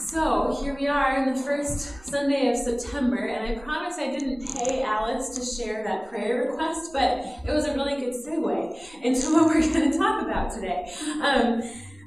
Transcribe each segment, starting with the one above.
So here we are in the first Sunday of September, and I promise I didn't pay Alice to share that prayer request, but it was a really good segue into what we're going to talk about today. Um,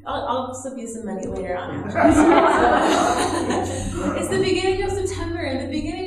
I'll, I'll, slip you some money later on. it's the beginning of September, and the beginning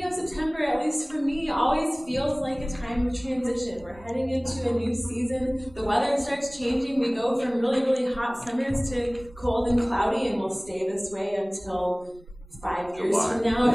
at least for me, always feels like a time of transition. We're heading into a new season. The weather starts changing. We go from really, really hot summers to cold and cloudy, and we'll stay this way until five years from now.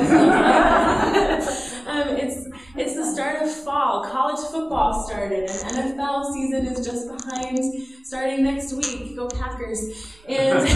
Um, it's it's the start of fall. College football started, and NFL season is just behind, starting next week. Go Packers! And um,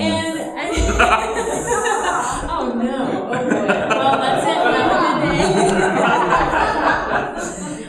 and I, oh no! Oh boy! Well, that's it. Have a good day.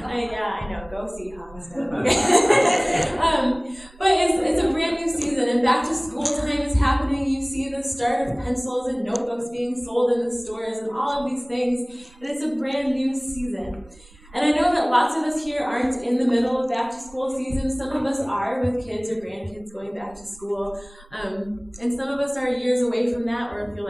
I, yeah, I know. Go Seahawks! um, but it's it's a brand new season, and back to school time is happening. You see the start of pencils and notebooks being sold in the stores, and all of these things, and it's a brand new season. And I know that lots of us here aren't in the middle of back to school season. Some of us are with kids or grandkids going back to school. Um, and some of us are years away from that, or if you're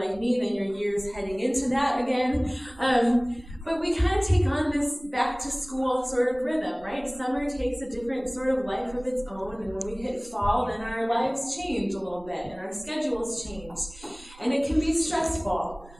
like me, then you're years heading into that again. Um, but we kind of take on this back to school sort of rhythm, right? Summer takes a different sort of life of its own, and when we hit fall, then our lives change a little bit and our schedules change. And it can be stressful.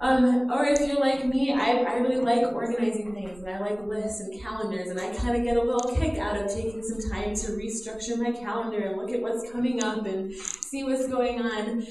Um, or if you're like me, I, I really like organizing things and I like lists and calendars, and I kind of get a little kick out of taking some time to restructure my calendar and look at what's coming up and see what's going on.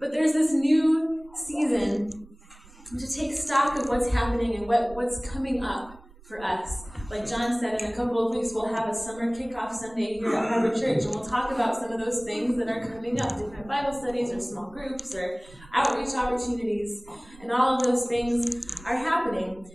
But there's this new season to take stock of what's happening and what, what's coming up for us. Like John said, in a couple of weeks, we'll have a summer kickoff Sunday here at Harbor Church, and we'll talk about some of those things that are coming up different Bible studies, or small groups, or outreach opportunities, and all of those things are happening.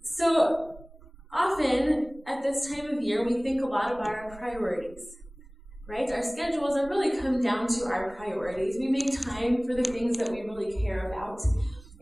So, often at this time of year, we think a lot about our priorities right? Our schedules are really come down to our priorities. We make time for the things that we really care about.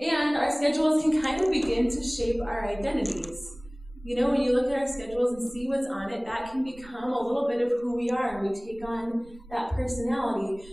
And our schedules can kind of begin to shape our identities. You know, when you look at our schedules and see what's on it, that can become a little bit of who we are, we take on that personality.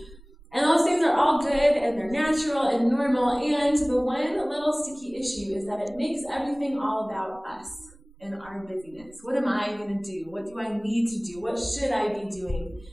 And those things are all good and they're natural and normal. And the one little sticky issue is that it makes everything all about us and our busyness. What am I going to do? What do I need to do? What should I be doing?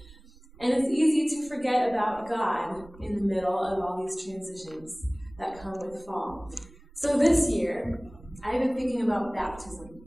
And it's easy to forget about God in the middle of all these transitions that come with fall. So this year, I've been thinking about baptism.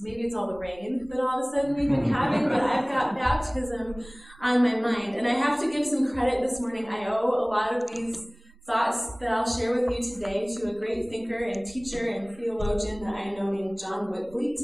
Maybe it's all the rain that all of a sudden we've been having, but I've got baptism on my mind. And I have to give some credit this morning. I owe a lot of these thoughts that I'll share with you today to a great thinker and teacher and theologian that I know named John Witvliet.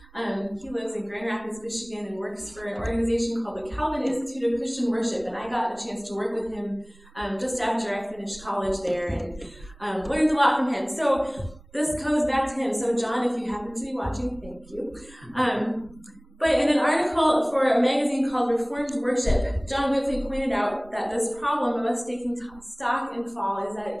Um, he lives in Grand Rapids, Michigan, and works for an organization called the Calvin Institute of Christian Worship. And I got a chance to work with him um, just after I finished college there and um, learned a lot from him. So this goes back to him. So, John, if you happen to be watching, thank you. Um, but in an article for a magazine called Reformed Worship, John Witvliet pointed out that this problem of us taking stock in fall is that it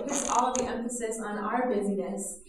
puts all of the emphasis on our busyness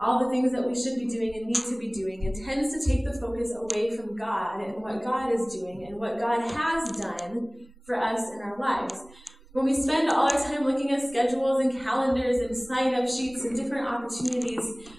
all the things that we should be doing and need to be doing, and tends to take the focus away from God and what God is doing and what God has done for us in our lives. When we spend all our time looking at schedules and calendars and sign up sheets and different opportunities,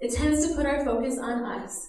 it tends to put our focus on us.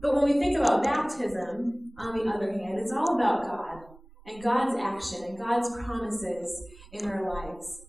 But when we think about baptism, on the other hand, it's all about God and God's action and God's promises in our lives.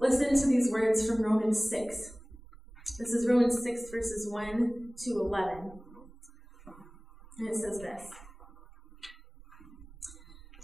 Listen to these words from Romans 6. This is Romans 6, verses 1 to 11. And it says this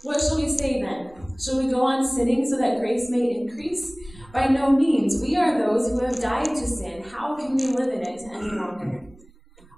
What shall we say then? Shall we go on sinning so that grace may increase? By no means. We are those who have died to sin. How can we live in it any longer?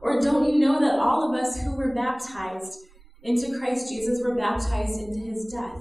Or don't you know that all of us who were baptized into Christ Jesus were baptized into his death?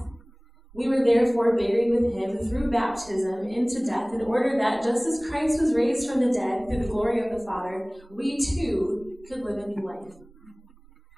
We were therefore buried with him through baptism into death, in order that, just as Christ was raised from the dead through the glory of the Father, we too could live a new life.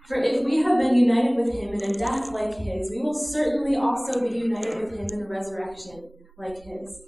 For if we have been united with him in a death like his, we will certainly also be united with him in a resurrection like his.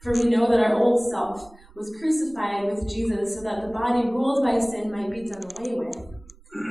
For we know that our old self was crucified with Jesus so that the body ruled by sin might be done away with,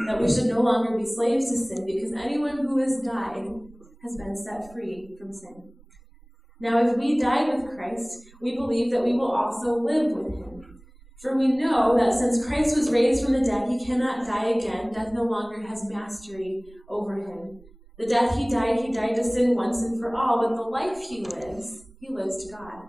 that we should no longer be slaves to sin, because anyone who has died has been set free from sin. Now, if we died with Christ, we believe that we will also live with him. For we know that since Christ was raised from the dead, he cannot die again. Death no longer has mastery over him. The death he died, he died to sin once and for all, but the life he lives, he lives to God.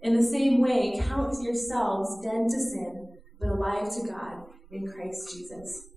In the same way, count yourselves dead to sin, but alive to God in Christ Jesus.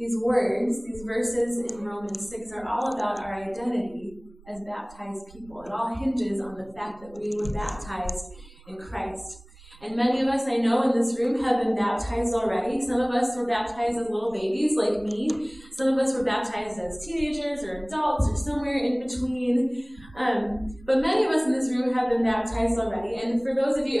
These words, these verses in Romans 6 are all about our identity as baptized people. It all hinges on the fact that we were baptized in Christ. And many of us I know in this room have been baptized already. Some of us were baptized as little babies, like me. Some of us were baptized as teenagers or adults or somewhere in between. Um, but many of us in this room have been baptized already. And for those of you,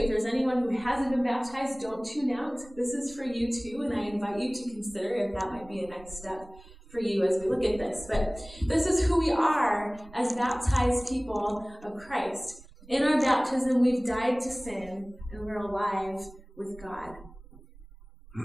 if there's anyone who hasn't been baptized, don't tune out. This is for you too, and I invite you to consider if that might be a next step for you as we look at this. But this is who we are as baptized people of Christ. In our baptism, we've died to sin and we're alive with God.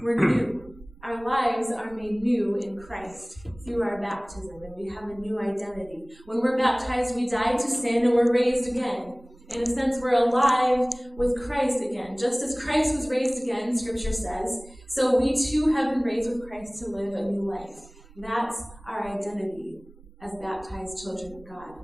We're new. Our lives are made new in Christ through our baptism, and we have a new identity. When we're baptized, we die to sin and we're raised again. In a sense, we're alive with Christ again. Just as Christ was raised again, Scripture says, so we too have been raised with Christ to live a new life. That's our identity as baptized children of God.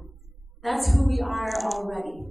That's who we are already.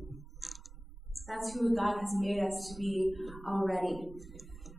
That's who God has made us to be already.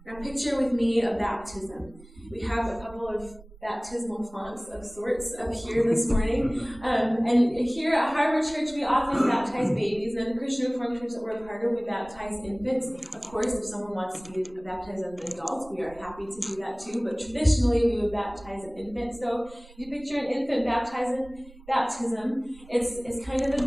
Now, picture with me a baptism. We have a couple of baptismal fonts of sorts up here this morning. Um, and here at Harbor Church, we often baptize babies, and the Christian Reformed Church that we're a part of, we baptize infants. Of course, if someone wants to be baptized as an adult, we are happy to do that too, but traditionally we would baptize an infant. So you picture an infant baptizing, baptism, it's, it's kind of a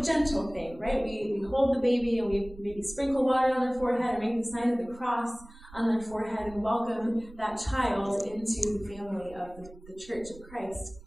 gentle thing, right? We, we hold the baby and we maybe sprinkle water on their forehead or make the sign of the cross on their forehead and welcome that child into the family of the, the Church of Christ.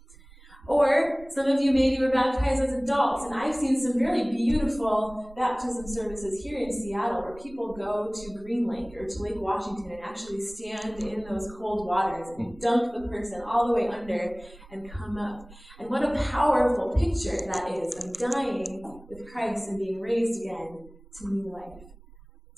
Or some of you maybe were baptized as adults, and I've seen some really beautiful baptism services here in Seattle where people go to Green Lake or to Lake Washington and actually stand in those cold waters and hmm. dunk the person all the way under and come up. And what a powerful picture that is of dying with Christ and being raised again to new life,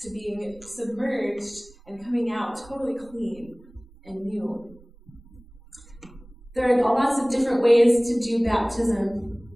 to being submerged and coming out totally clean and new. There are lots of different ways to do baptism.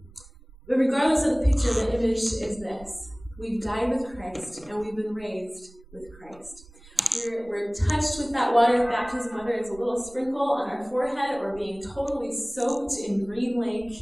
But regardless of the picture, the image is this. We've died with Christ and we've been raised with Christ. We're, we're touched with that water of baptism, whether it's a little sprinkle on our forehead or being totally soaked in Green Lake.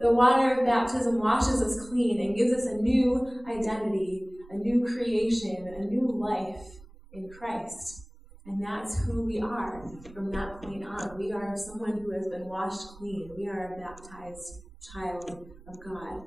The water of baptism washes us clean and gives us a new identity, a new creation, a new life in Christ. And that's who we are from that point on. We are someone who has been washed clean. We are a baptized child of God.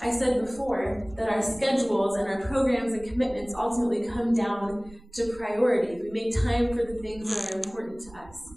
I said before that our schedules and our programs and commitments ultimately come down to priorities. We make time for the things that are important to us.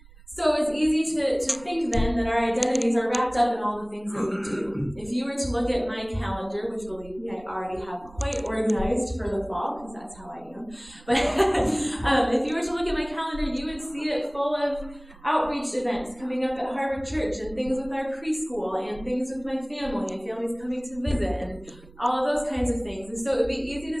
So it's easy to, to think then that our identities are wrapped up in all the things that we do. If you were to look at my calendar, which believe me, I already have quite organized for the fall, because that's how I am. But um, if you were to look at my calendar, you would see it full of outreach events coming up at Harbor Church and things with our preschool and things with my family and families coming to visit and all of those kinds of things. And so it would be easy to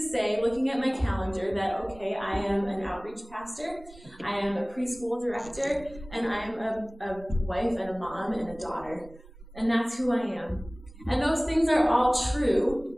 say, looking at my calendar, that okay, I am an outreach pastor, I am a preschool director, and I'm a, a wife and a mom and a daughter. And that's who I am. And those things are all true.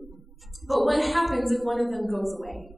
But what happens if one of them goes away?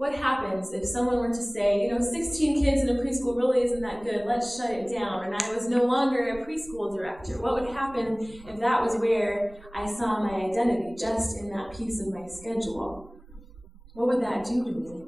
What happens if someone were to say, you know, 16 kids in a preschool really isn't that good, let's shut it down, and I was no longer a preschool director? What would happen if that was where I saw my identity, just in that piece of my schedule? What would that do to me?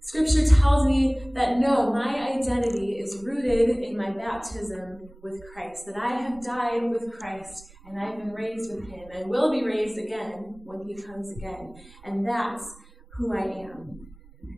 Scripture tells me that no, my identity is rooted in my baptism with Christ, that I have died with Christ and I've been raised with him and will be raised again when he comes again. And that's who I am.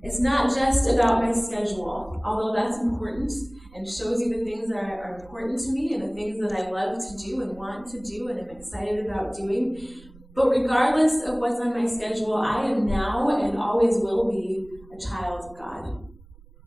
It's not just about my schedule, although that's important and shows you the things that are, important to me and the things that I love to do and want to do and am excited about doing. But regardless of what's on my schedule, I am now and always will be a child of God.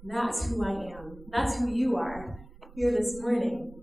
That's who I am. That's who you are here this morning.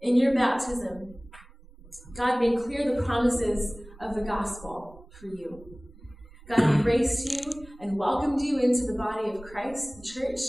In your baptism, God made clear the promises of the gospel for you. God embraced you and welcomed you into the body of Christ, the church,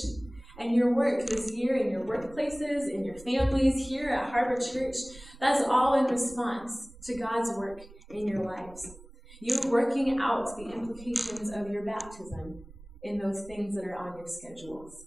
and your work this year in your workplaces, in your families, here at Harbor Church, that's all in response to God's work in your lives. You're working out the implications of your baptism in those things that are on your schedules.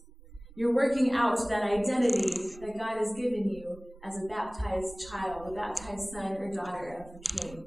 You're working out that identity that God has given you as a baptized child, a baptized son or daughter of the King.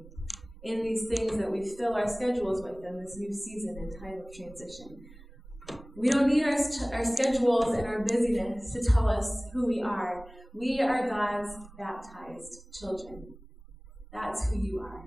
In these things that we fill our schedules with in this new season and time of transition. We don't need our, our schedules and our busyness to tell us who we are. We are God's baptized children. That's who you are.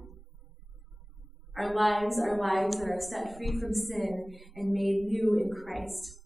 Our lives are lives that are set free from sin and made new in Christ.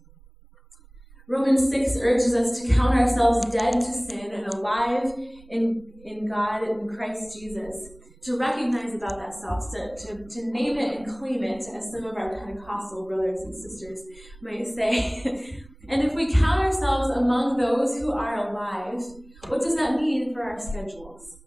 Romans 6 urges us to count ourselves dead to sin and alive in, in God and Christ Jesus. To recognize about that self, to, to, to name it and claim it, as some of our Pentecostal brothers and sisters might say. and if we count ourselves among those who are alive, what does that mean for our schedules?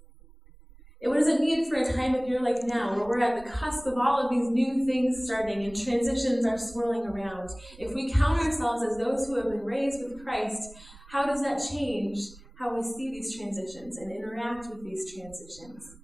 And what does it mean for a time of year like now, where we're at the cusp of all of these new things starting and transitions are swirling around? If we count ourselves as those who have been raised with Christ, how does that change how we see these transitions and interact with these transitions?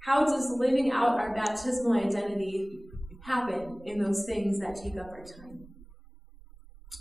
How does living out our baptismal identity happen in those things that take up our time?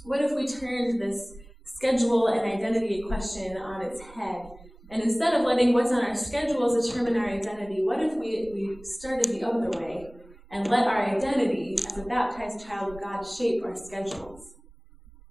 What if we turned this schedule and identity question on its head and instead of letting what's on our schedules determine our identity, what if we, we started the other way and let our identity as a baptized child of God shape our schedules?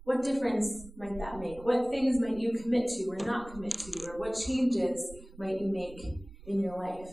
What difference might that make? What things might you commit to or not commit to? Or what changes might you make in your life?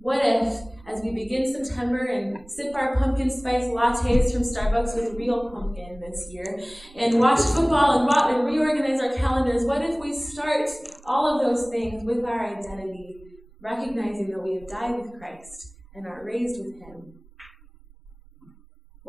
What if, as we begin September and sip our pumpkin spice lattes from Starbucks with real pumpkin this year, and watch football and, and reorganize our calendars, what if we start all of those things with our identity, recognizing that we have died with Christ and are raised with Him?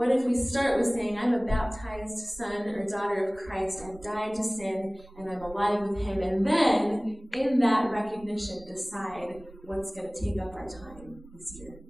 What if we start with saying, I'm a baptized son or daughter of Christ, I've died to sin, and I'm alive with Him, and then in that recognition decide what's going to take up our time this year?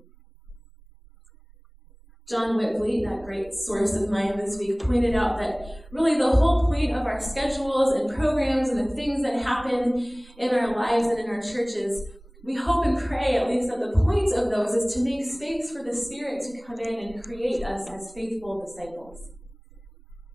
John Witvliet, that great source of mine this week, pointed out that really the whole point of our schedules and programs and the things that happen in our lives and in our churches we hope and pray, at least, that the point of those is to make space for the Spirit to come in and create us as faithful disciples.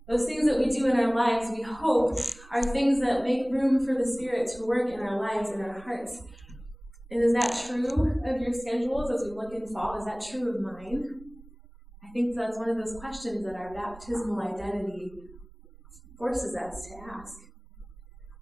Those things that we do in our lives, we hope, are things that make room for the Spirit to work in our lives and our hearts. And is that true of your schedules as we look in fall? Is that true of mine? I think that's one of those questions that our baptismal identity forces us to ask.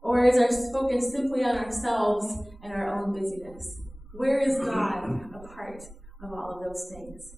Or is our focus simply on ourselves and our own busyness? Where is God a part of all of those things?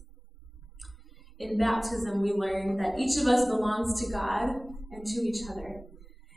In baptism, we learn that each of us belongs to God and to each other.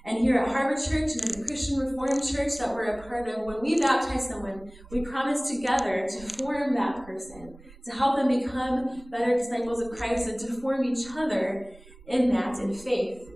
And here at Harbor Church and in the Christian Reformed Church that we're a part of, when we baptize someone, we promise together to form that person, to help them become better disciples of Christ, and to form each other in that in faith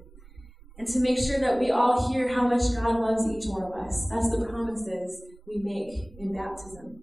and to make sure that we all hear how much God loves each one of us. That's the promises we make in baptism.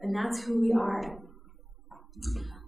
And that's who we are.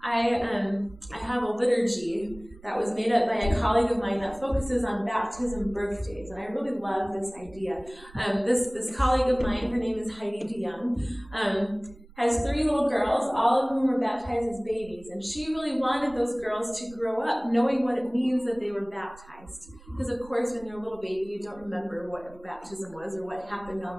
I, um, I have a liturgy that was made up by a colleague of mine that focuses on baptism birthdays, and I really love this idea. Um, this, this colleague of mine, her name is Heidi DeYoung, um, has three little girls, all of whom were baptized as babies. And she really wanted those girls to grow up knowing what it means that they were baptized. Because, of course, when you're a little baby, you don't remember what baptism was or what happened on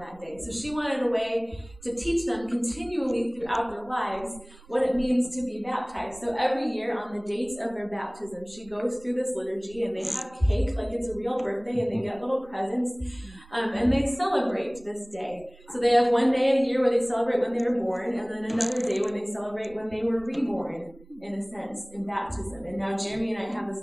that day. So she wanted a way to teach them continually throughout their lives what it means to be baptized. So every year on the dates of their baptism, she goes through this liturgy and they have cake like it's a real birthday and they get little presents. Um, and they celebrate this day. So they have one day a year where they celebrate when they were born, and then another day when they celebrate when they were reborn, in a sense, in baptism. And now Jeremy and I have this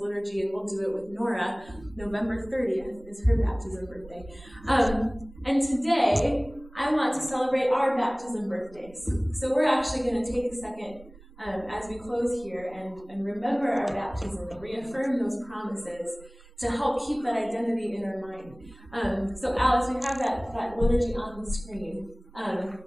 liturgy, and we'll do it with Nora. November 30th is her baptism birthday. Um, and today, I want to celebrate our baptism birthdays. So we're actually going to take a second um, as we close here and, and remember our baptism reaffirm those promises to help keep that identity in our mind. Um, so, Alice, we have that, that liturgy on the screen. Um,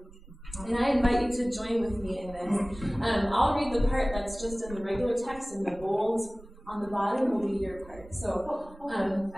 and I invite you to join with me in this. Um, I'll read the part that's just in the regular text, and the bold on the bottom will be your part. So, um,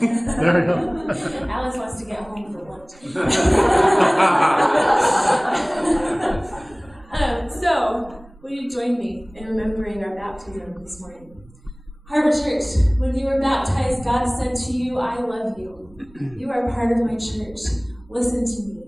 There we go. Alice wants to get home for lunch. um, so, will you join me in remembering our baptism this morning? Harbor Church, when you were baptized, God said to you, I love you. You are part of my church. Listen to me.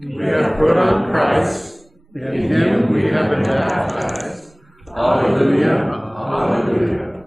We have put on Christ, in him we have been baptized. Hallelujah, hallelujah.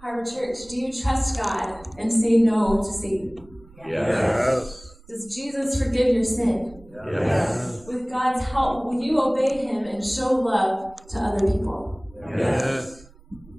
Harbor Church, do you trust God and say no to Satan? Yes, Does Jesus forgive your sin? yes, With God's help, will you obey him and show love to other people? yes.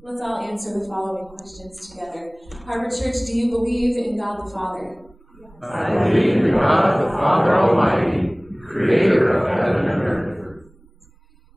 Let's all answer the following questions together. Harbor Church, do you believe in God the Father? I believe in God the Father Almighty, creator of heaven and earth.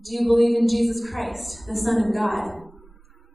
Do you believe in Jesus Christ, the Son of God?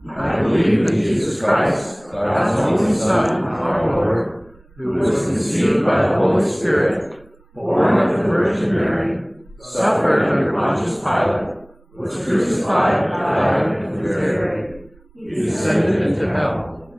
I believe in Jesus Christ, God's only Son, our Lord, who was conceived by the Holy Spirit, born of the Virgin Mary, suffered under Pontius Pilate, was crucified, died, and was buried. He descended into hell.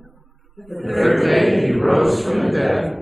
The third day he rose from the dead.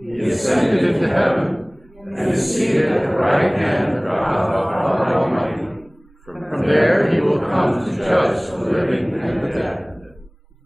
He ascended into heaven and is seated at the right hand of God Almighty. From there he will come to judge the living and the dead.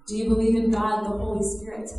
Do you believe in God the Holy Spirit?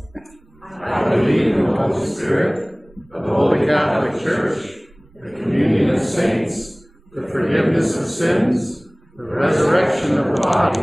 I believe in the Holy Spirit, the Holy Catholic Church, the communion of saints, the forgiveness of sins, the resurrection of the body,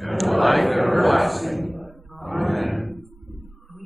and the life everlasting. Amen.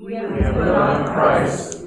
We have put on Christ,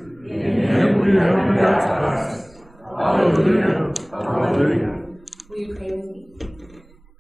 Will you pray with me?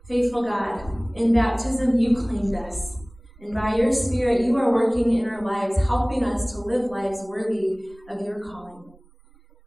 Faithful God, in baptism you claimed us. And by your Spirit, you are working in our lives, helping us to live lives worthy of your calling.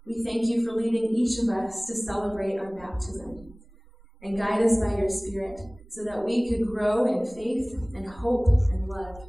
We thank you for leading each of us to celebrate our baptism. And guide us by your Spirit so that we could grow in faith and hope and love.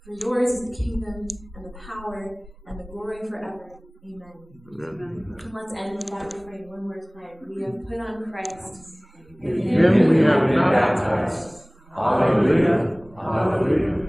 For yours is the kingdom and the power and the glory forever. Amen. And let's end with that refrain one more time. We have put on Christ. In him we have been baptized. Hallelujah, hallelujah.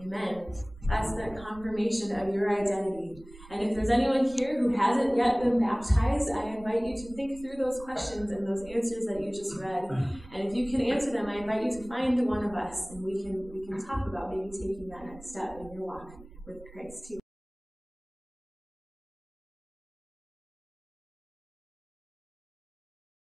Amen. That's that confirmation of your identity. And if there's anyone here who hasn't yet been baptized, I invite you to think through those questions and those answers that you just read. And if you can answer them, I invite you to find one of us and we can we can talk about maybe taking that next step in your walk with Christ too.